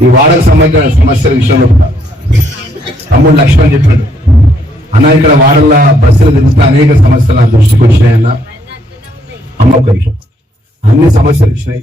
ఈ వాడకు సంబంధించిన సమస్యల విషయంలో కూడా తమ్ముడు లక్ష్మణ్ చెప్పాడు అన్న ఇక్కడ వాడల బస్సులు తిరుగుతూ అనేక సమస్యలు నా దృష్టికి వచ్చినాయన్న అమ్మ ఒక అన్ని సమస్యలు వచ్చినాయి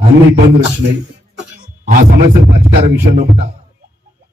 అన్ని ఇబ్బందులు వచ్చినాయి. ఆ సమస్యల పరిష్కారం విషయంలో కూడా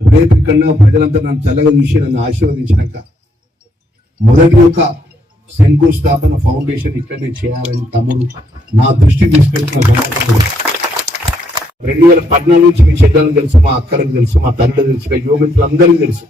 రేపు ఇక్కడ ప్రజలంతా నన్ను చల్లగా చూసి నన్ను ఆశీర్వదించినాక మొదటి యొక్క శంకుస్థాపన ఫౌండేషన్ ఇక్కడనే చేయాలని తమ్ముడు నా దృష్టికి తీసుకెళ్తున్న రెండు వేల పద్నాలుగు నుంచి మీ చెల్లెలకు తెలుసు మా అక్కలకు తెలుసు మా తల్లికి తెలుసు మా యువమిత్రులందరికీ తెలుసు.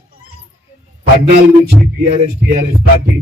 పద్నాలుగు నుంచి బీఆర్ఎస్ టీఆర్ఎస్ పార్టీ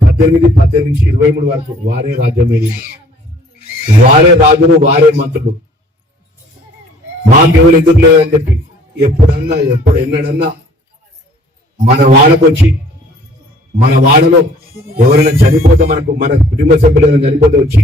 పద్దెనిమిది పద్దెనిమిది నుంచి ఇరవై మూడు వరకు వారే రాజ్యం వారే రాజులు వారే మంత్రులు. మా దేవులు ఎందుకు లేదని చెప్పి ఎప్పుడన్నా ఎప్పుడు ఎన్నడన్నా మన వాడకు వచ్చి మన వాడలో ఎవరైనా చనిపోతే మనకు మన కుటుంబ సభ్యులు చనిపోతే వచ్చి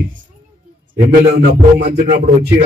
ఎమ్మెల్యే ఉన్నప్పుడు మంత్రి ఉన్నప్పుడు వచ్చి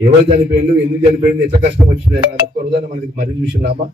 ఎవరు చనిపోయిండు ఎందుకు చనిపోయింది ఎంత కష్టం వచ్చింది అని ఒక్క రోజున మనకి మరి చూసినామా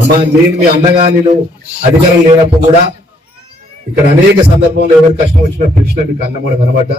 అమ్మా నేను మీ అన్నగా నేను అధికారం లేనప్పుడు కూడా ఇక్కడ అనేక సందర్భంలో ఎవరి కష్టం వచ్చినా పిలిచినా మీకు అన్నం కూడా కనబడ్డా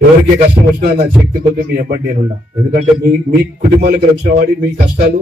ఎవరికి కష్టం వచ్చినా నా శక్తి కొద్దీ మీ ఎంబడి నేనున్నా. ఎందుకంటే మీ మీ కుటుంబాలకి వచ్చిన వాడి మీ కష్టాలు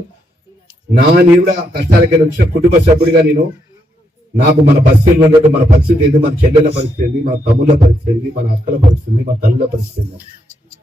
నా నేను కూడా కష్టాలకి వచ్చిన కుటుంబ సభ్యుడిగా నేను నాకు మన పరిస్థితులు ఉన్నట్టు మన పరిస్థితి ఏంది? మన చెల్లెల పరిస్థితి ఏంది? మన తమ్ముళ్ళ పరిస్థితి ఏంది? మన అక్కల పరిస్థితి ఏంది? మన తల్లుల పరిస్థితి ఏంది?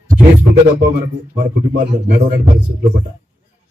చేసుకుంటే తప్ప మనకు మన కుటుంబాల్లో నడవలేని పరిస్థితుల్లో పట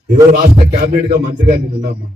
ఈరోజు రాష్ట్ర కేబినెట్గా మంత్రిగా నేను ఉన్నామా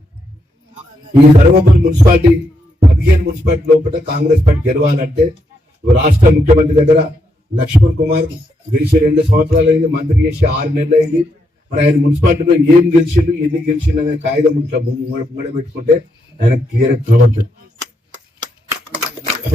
ఈ ధర్మపురి మున్సిపాలిటీ పదిహేను మున్సిపాలిటీ లోపల కాంగ్రెస్ పార్టీ గెలవాలంటే రాష్ట్ర ముఖ్యమంత్రి దగ్గర లక్ష్మణ్ కుమార్ గెలిచి రెండు సంవత్సరాలు అయింది మంత్రి చేసి ఆరు నెలలు అయింది మరి ఆయన మున్సిపాలిటీలో ఏం గెలిచిండు ఎన్ని గెలిచిండు అనే కాగితం ఇట్లా ముంగడ పెట్టుకుంటే ఆయన క్లియర్ కనబడుతుంది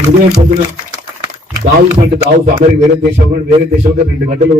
ఉదయం పొద్దున దావుస్ అంటే దావుస్ అమెరికా వేరే దేశంలో వేరే దేశంలో రెండు గంటలు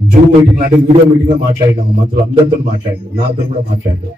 జూమ్ మీటింగ్ అంటే వీడియో మీటింగ్లో మాట్లాడినాము మంత్రులు అందరితో మాట్లాడారు నాతో కూడా మాట్లాడారు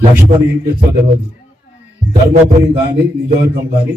లక్ష్మణ్ ఏం చేస్తారో తెలియదు ధర్మపురి కానీ నిజవర్గం కానీ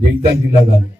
జగిత్యాల జిల్లా కానీ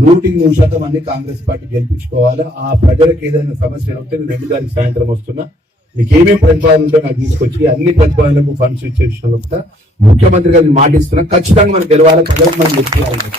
నూటికి నూరు శాతం అన్ని కాంగ్రెస్ పార్టీ గెలిపించుకోవాలి? ఆ ప్రజలకు ఏదైనా సమస్య వస్తే నేను రెండు తారీఖు సాయంత్రం వస్తున్నా. మీకు ఏమేమి ప్రతిపాదనలు ఉంటే నాకు తీసుకొచ్చి అన్ని ప్రతిపాదనలకు ఫండ్స్ ఇచ్చే విషయంలో కూడా ముఖ్యమంత్రి గారిని మాటిస్తున్నా. ఖచ్చితంగా మనం గెలవాలి? ప్రజలకు మనం గెలిపించాలి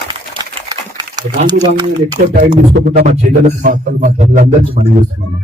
దాంట్లో భాగంగా ఎక్కువ టైం తీసుకోకుండా మా చెల్లెలకు మా అక్కలు మా తల్లులందరికీ మనం చేస్తున్నాను.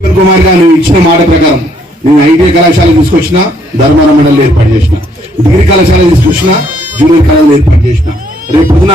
కుమార్ గారు నువ్వు ఇచ్చిన మాట ప్రకారం నేను ఐటీ కళాశాల తీసుకొచ్చిన ధర్మారం మండలి ఏర్పాటు చేసిన. డిగ్రీ కళాశాల తీసుకొచ్చిన జూనియర్ కళాశాల ఏర్పాటు చేసిన. రేపు పొద్దున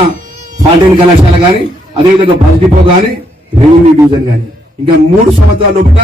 ఫార్టీన్ కళాశాల కానీ అదేవిధంగా బస్ డిపో కానీ రెవెన్యూ డివిజన్ కానీ ఇంకా మూడు సంవత్సరాల లోపల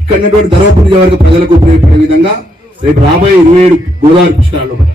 ఇక్కడ ఉన్నటువంటి ధర్మపురి నియోజకవర్గ ప్రజలకు ఉపయోగపడే విధంగా రేపు రాబోయే ఇరవై ఏడు గోదావరి పుష్కరాల లోపల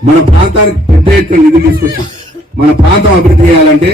మన ప్రాంతానికి పెద్ద ఎత్తున నిధులు తీసుకొచ్చి మన ప్రాంతం అభివృద్ధి చేయాలంటే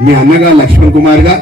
మీ అన్నగా లక్ష్మణ్ కుమార్గా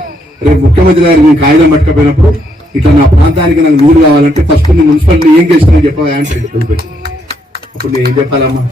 రేపు ముఖ్యమంత్రి గారికి మీ కాగితం పట్టుకపోయినప్పుడు ఇట్లా నా ప్రాంతానికి నాకు నిధులు కావాలంటే ఫస్ట్ నేను మున్సిపాలిటీ ఏం చేస్తున్నా చెప్పవా అంటే అప్పుడు నేను ఏం చెప్పాలమ్మా?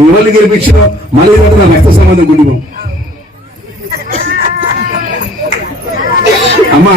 ఎవరిని గెలిపించినా మళ్ళీ ఇదంతా నా రక్త సంబంధం కుటుంబం అమ్మా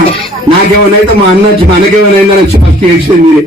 నాకేమైనా అయితే మా అన్న వచ్చి మా అన్నకేమైనా అయిందని వచ్చి ఫస్ట్ ఏడ్చేది మీరే.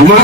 అమ్మా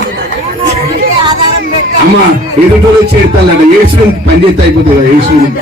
అమ్మా ఎదుటి వచ్చి ఎడతాలంట ఏడ్చడం పని చేస్తే అయిపోతుంది కదా ఏడ్చడం.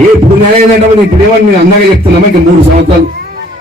ఏ ఇప్పుడు నేనేంటంటే ఇప్పుడు ఏమని నేను అన్నగా చెప్తున్నామా? ఇంకా మూడు సంవత్సరాలు.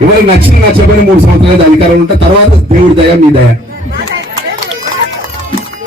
ఎవరికి నచ్చిన నచ్చబడి మూడు సంవత్సరాలు అయితే అధికారం ఉంటే తర్వాత దేవుడి దయ మీ దయ.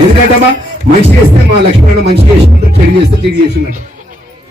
ఎందుకంటమ్మా మంచి చేస్తే మా లక్ష్మణ మంచి చేసినట్టు చెడు చేస్తే చెడు చేసినట్టు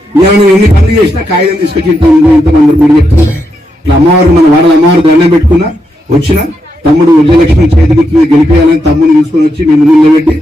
ఇవాళ ఎన్ని పనులు చేసినా కాగితం తీసుకొచ్చి ఇంత ఇంతమంది మీరు చెప్తున్నారు ఇట్లా అమ్మవారు మన వాళ్ళ అమ్మవారు దండం పెట్టుకున్నా వచ్చిన తమ్ముడు విజయలక్ష్మి చేతి గుర్తు గెలిపేయాలని తమ్ముడిని తీసుకొని వచ్చి మేము ముందు నిలబెట్టి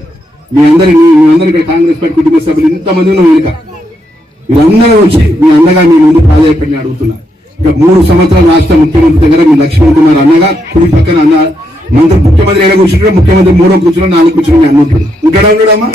మీ అందరి మీ అందరి ఇక్కడ కాంగ్రెస్ పార్టీ కుటుంబ సభ్యులు ఇంతమంది ఉన్న వెనుక వీళ్ళందరూ వచ్చి మీ అన్నగా మీ ముందు ప్రాధాన్యపడిని అడుగుతున్నా. ఇంకా మూడు సంవత్సరాలు రాష్ట్ర ముఖ్యమంత్రి దగ్గర మీ లక్ష్మణ్ కుమార్ అన్నగా కుడి పక్కన అన్న మంత్రి ముఖ్యమంత్రి ఎలా కూర్చుంటే ముఖ్యమంత్రి మూడో కూర్చున్నా నాలుగు కూర్చున్నా మీ అన్న ఇక్కడ ఉన్నాడమ్మా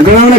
ఇక్కడ ఉన్నా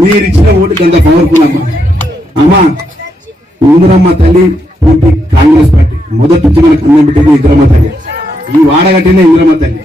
మీరు ఇచ్చిన ఓటు ఎంత పవర్ఫుల్ అమ్మా. అమ్మా ఇందిరమ్మ తల్లి పూర్తి కాంగ్రెస్ పార్టీ. మొదటి నుంచి మనకు అన్నం పెట్టింది ఇందిరమ్మ తల్లి. ఈ వాడగట్టిన ఇందిరమ్మ తల్లి.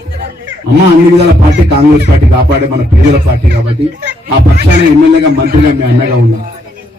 అమ్మ అన్ని విధాల పార్టీ కాంగ్రెస్ పార్టీ కాపాడే మన పేదల పార్టీ కాబట్టి ఆ పక్షాన ఎమ్మెల్యేగా మంత్రిగా మీ అన్నగా ఉన్నాం.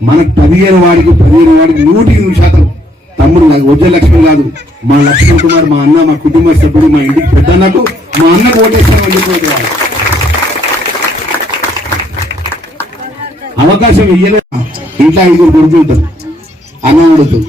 మనకు పదిహేను వాడికి పదిహేను వాడికి నూటికి నూరు శాతం తమ్ముడు నాకు వజ్ర లక్ష్మణ్ కాదు. మా లక్ష్మణ్ కుమార్ మా అన్న మా కుటుంబ సభ్యుడు మా ఇంటికి పెద్ద నాకు మా అన్నకు ఓటేస్తామని చెప్పి అవకాశం ఇయ్యలే. ఇంట్లో ఐదుగురు కొడుకు ఉంటారు. అన్నం వండుతారు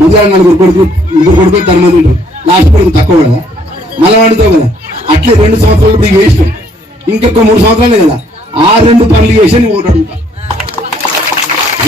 మొదల నలుగురు కొడుకు ముగ్గురు కొడుకు తర్వాత ఉంటారు. లాస్ట్ కొడుకు తక్కువ కదా. మళ్ళీ వండుతావు కదా. అట్లే రెండు సంవత్సరాలు ఇప్పుడు వేస్ట్. ఇంకొక మూడు సంవత్సరాలే కదా. ఆ రెండు పనులు చేసి నువ్వు ఓటు అడుగుతా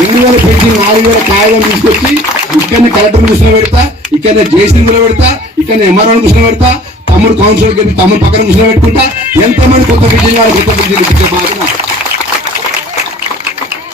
రెండు వేల పెన్షన్ నాలుగు వేల కాగితం తీసుకొచ్చి ఇక్కడనే కలెక్టర్ కూర్చొని పెడతా ఇక్కడనే జేసీలో పెడతా ఇక్కడనే ఎంఆర్ఓ కూర్చొని పెడతా తమ్ముడు కౌన్సిలర్ కింద తమ్ముడు పక్కన కూర్చొని పెట్టుకుంటా. ఎంతమంది కొత్త పెన్షన్ వాళ్ళు కొత్త పెన్షన్ ఇచ్చే బాధ్యత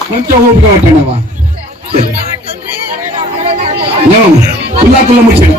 కొంచెం ఓపిక పెట్టండి అవ్వా. కుల్లా కుల్ల ముచ్చట.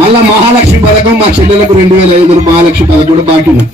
మళ్ళా మహాలక్ష్మి పథకం మా చెల్లెలకు రెండు వేల ఐదు వందలు మహాలక్ష్మి పథకం కూడా బాకీ ఉంది.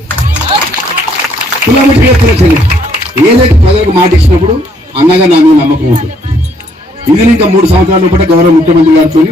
ముచ్చి చెప్తున్నా చెల్లె. ఏదైతే ప్రజలకు మాట ఇచ్చినప్పుడు అన్నగా నా మీద నమ్మకం ఉంటుంది. ఇది ఇంకా మూడు సంవత్సరాల లోపల గౌరవ ముఖ్యమంత్రి గారితో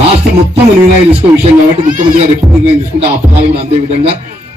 రాష్ట్రం మొత్తం నిర్ణయం తీసుకునే విషయం కాబట్టి ముఖ్యమంత్రి గారు ఎప్పుడు నిర్ణయం తీసుకుంటే ఆ పదాలు కూడా అందే విధంగా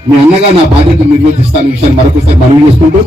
మీ అన్నగా నా బాధ్యత నిర్వర్తిస్తాను విషయాన్ని మరొకసారి మనవి చేసుకుంటూ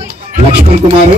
లక్ష్మణ్ కుమార్